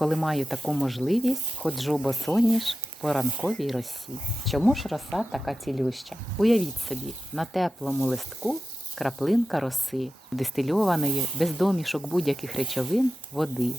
коли маю таку можливість, ходжу босоніж по ранковій росі. Чому ж роса така цілюща? Уявіть собі, на теплому листку краплинка роси, дистильованої без домішок будь-яких речовин води.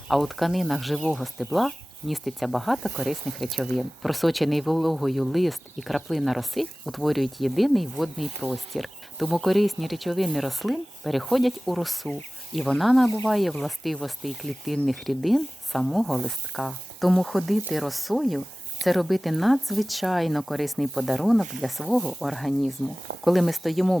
А у тканинах живого стебла міститься багато корисних речовин. Просочений вологою лист і краплина роси утворюють єдиний водний простір. Тому корисні речовини рослин переходять у росу, і вона набуває властивостей клітинних рідин самого листка. Тому ходити росою це робити надзвичайно корисний подарунок для свого організму. Коли ми стоїмо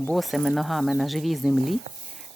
босими ногами на живій землі,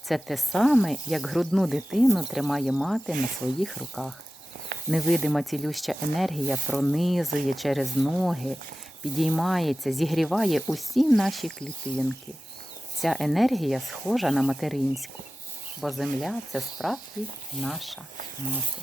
це те саме, як грудну дитину тримає мати на своїх руках. Невидима цілюща енергія пронизує через ноги, підіймається, зігріває усі наші клітинки. Ця енергія схожа на материнську, бо земля це справді наша мати.